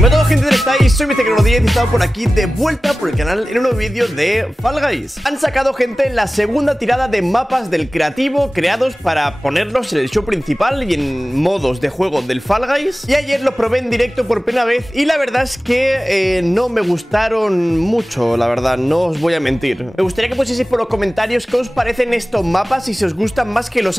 Dime a toda gente de estáis, soy Mr. 10 y estamos por aquí de vuelta por el canal en un nuevo vídeo de Fall Guys. Han sacado gente la segunda tirada de mapas del creativo creados para ponerlos en el show principal y en modos de juego del Fall Guys. Y ayer los probé en directo por primera vez y la verdad es que eh, no me gustaron mucho, la verdad, no os voy a mentir. Me gustaría que pusieseis por los comentarios qué os parecen estos mapas y si os gustan más que los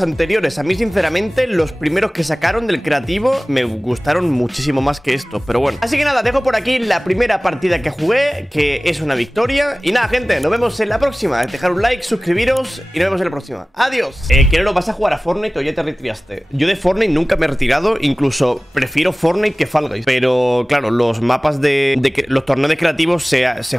anteriores. A mí sinceramente los primeros que sacaron del creativo me gustaron muchísimo más que estos, pero bueno. Así que nada, dejo por aquí la primera partida que jugué, que es una victoria. Y nada, gente, nos vemos en la próxima. Dejar un like, suscribiros y nos vemos en la próxima. Adiós. Eh, ¿Qué vas a jugar a Fortnite o ya te retiraste? Yo de Fortnite nunca me he retirado, incluso prefiero Fortnite que Fall. Pero claro, los mapas de, los torneos creativos se, se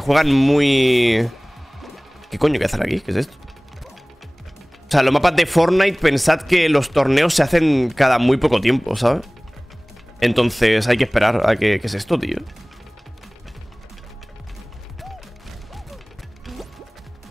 juegan muy... ¿Qué coño que hacer aquí? ¿Qué es esto? O sea, los mapas de Fortnite, pensad que los torneos se hacen cada muy poco tiempo, ¿sabes? Entonces hay que esperar a que... ¿Qué es esto, tío?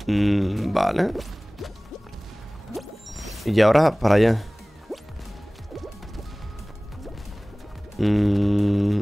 Mm, vale. Y ahora para allá. Mm,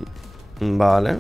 vale.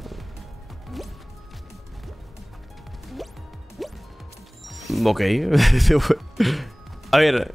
Ok. a ver.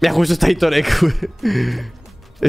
Ya justo está Hitorek,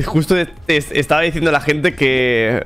Justo estaba diciendo a la gente que,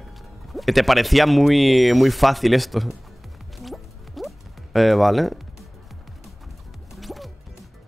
que te parecía muy, muy fácil esto. Eh, vale.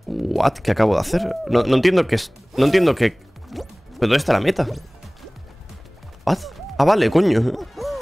What? ¿Qué acabo de hacer? No, no entiendo qué No entiendo qué... ¿Pero dónde está la meta? What? Ah, vale, coño.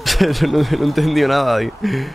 no, he entendido nada ahí.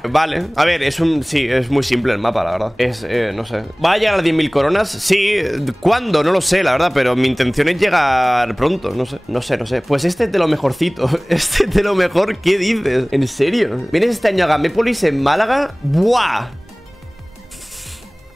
Vale, a ver, es un... Sí, es muy simple el mapa, la verdad Es, eh, no sé ¿Va a llegar a 10.000 coronas? Sí, ¿cuándo? No lo sé, la verdad Pero mi intención es llegar pronto, no sé No sé, no sé Pues este es de lo mejorcito Este es de lo mejor, ¿qué dices? ¿En serio? ¿Vienes este año a Gamépolis en Málaga? ¡Buah!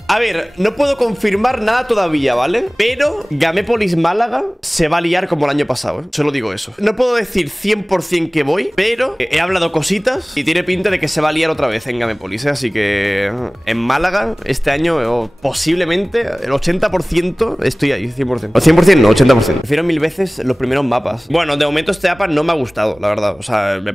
A ver, no puedo confirmar nada todavía, ¿vale? Pero Gamépolis Málaga se va a liar como el año pasado, ¿eh? Solo digo eso. No puedo decir 100% que voy, pero he hablado cositas y tiene pinta de que se va a liar otra vez en Gamépolis, ¿eh? Así que en Málaga este año posiblemente el 80% estoy ahí, 100%. O 100% no, 80%. Prefiero mil veces los primeros mapas. Bueno, de momento este mapa no me ha gustado, la verdad. O sea, me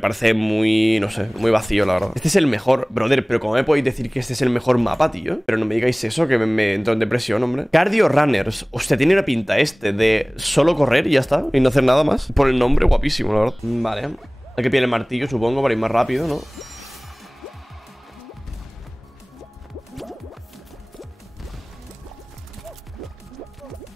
parece muy, no sé, muy vacío, la verdad. Este es el mejor, brother, pero ¿cómo me podéis decir que este es el mejor mapa, tío? Pero no me digáis eso, que me, entro en depresión, hombre. Cardio Runners. Hostia, tiene una pinta este de solo correr y ya está. Y no hacer nada más. Por el nombre, guapísimo, la verdad. Vale. Hay que pillar el martillo, supongo, para ir más rápido, ¿no?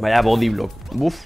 Vaya body block. Uf,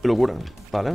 qué locura. Vale.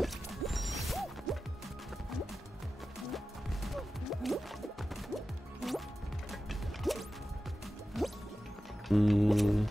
Mm.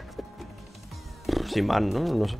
Sin más, ¿no? No sé.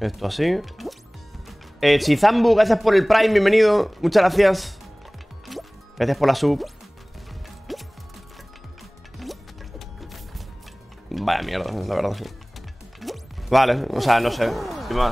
Esto así. Eh, Chizambu, gracias por el Prime, bienvenido. Muchas gracias. Gracias por la sub. Vaya mierda, la verdad. Vale, o sea, no sé.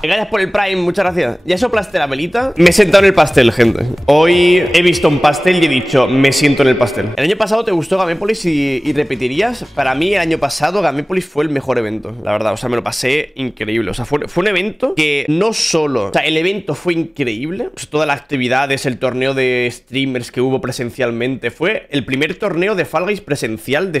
Gracias por el Prime, muchas gracias. ¿Ya soplaste la velita? Me he sentado en el pastel, gente. Hoy he visto un pastel y he dicho, me siento en el pastel. El año pasado te gustó Gamépolis y, repetirías. Para mí, el año pasado, Gamépolis fue el mejor evento, la verdad. O sea, me lo pasé increíble. O sea, fue, un evento que no solo. O sea, el evento fue increíble. todas las actividades, el torneo de streamers que hubo presencialmente. Fue el primer torneo de Fall Guys presencial de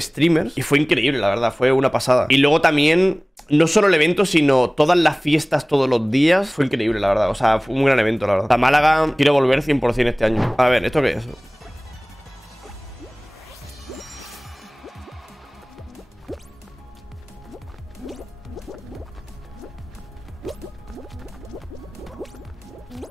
streamers. Y fue increíble, la verdad. Fue una pasada. Y luego también no solo el evento, sino todas las fiestas todos los días. Fue increíble, la verdad. O sea, fue un gran evento, la verdad. A Málaga quiero volver 100% este año. A ver, ¿esto qué es?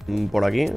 Mm, por aquí.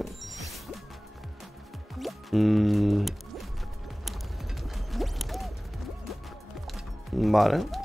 Mm. Vale.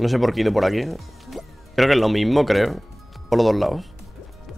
No sé por qué he ido por aquí. Creo que es lo mismo, creo. Por los dos lados.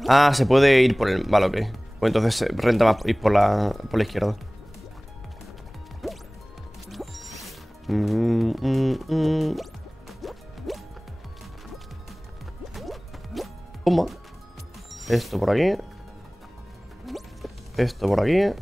Ah, se puede ir por el... Vale, ok. Pues entonces renta más ir por la, por la izquierda. Mm, mm, mm. Esto por aquí. Esto por aquí.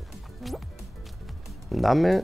Dame.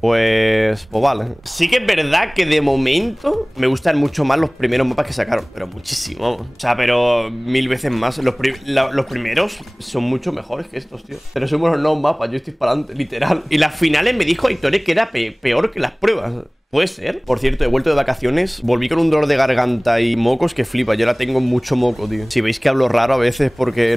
Pues, pues vale. Sí que es verdad que de momento me gustan mucho más los primeros mapas que sacaron. Pero muchísimo. O sea, pero mil veces más. Los, los primeros son mucho mejores que estos, tío. Pero son unos nuevos mapas. Yo estoy para adelante, literal. Y las finales me dijo Aitor que era peor que las pruebas. ¿Puede ser? Por cierto, he vuelto de vacaciones Volví con un dolor de garganta y mocos que flipa Yo ahora tengo mucho moco, tío Si veis que hablo raro a veces porque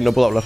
no puedo hablar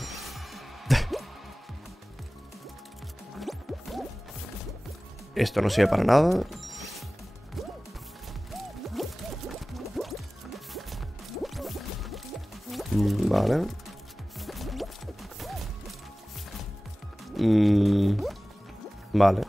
Esto no sirve para nada. Mm, vale. Mm, vale.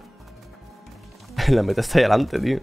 La meta está ahí adelante, tío.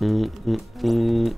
Mm,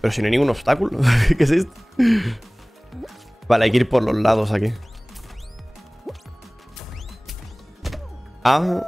Pero si no hay ningún obstáculo. ¿Qué es esto? Vale, hay que ir por los lados aquí. Ah.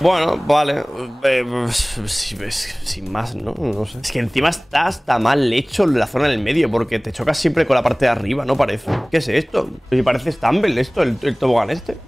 Bueno, vale. Eh, sin más, ¿no? No sé. Es que encima está hasta mal hecho la zona del medio, porque te chocas siempre con la parte de arriba, ¿no parece? ¿Qué es esto? Si parece Stumble esto, el, el tobogán este.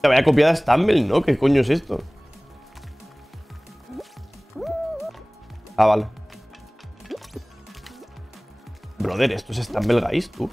Te había copiado Stumble, ¿no? ¿Qué coño es esto? Ah, vale. Brother, esto es Stumble Guys, tú.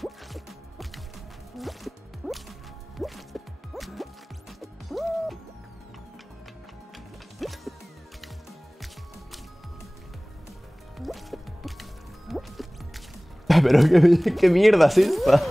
Pero qué, qué mierda es esta.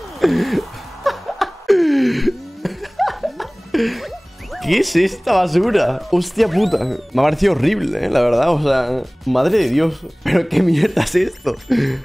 ¿Qué es esta basura? Hostia puta. Me ha parecido horrible, ¿eh? la verdad. O sea, madre de Dios. Pero qué mierda es esto.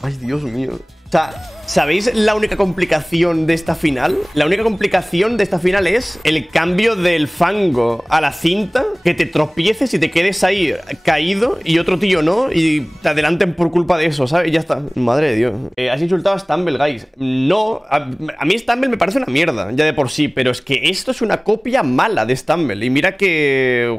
Ay, Dios mío. O sea, ¿Sabéis la única complicación de esta final? La única complicación de esta final es el cambio del fango a la cinta, que te tropieces y te quedes ahí caído y otro tío no, y te adelanten por culpa de eso, ¿sabes? ya está. Madre de Dios. Eh, has insultado a Stumble, guys. No, a, mí Stumble me parece una mierda, ya de por sí, pero es que esto es una copia mala de Stumble. Y mira que...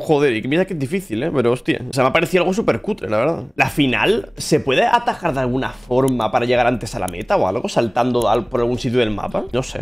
Joder, y mira que es difícil, ¿eh? Pero hostia. O sea, me ha parecido algo súper cutre, la verdad. La final, ¿se puede atajar de alguna forma para llegar antes a la meta o algo? saltando por algún sitio del mapa. No sé.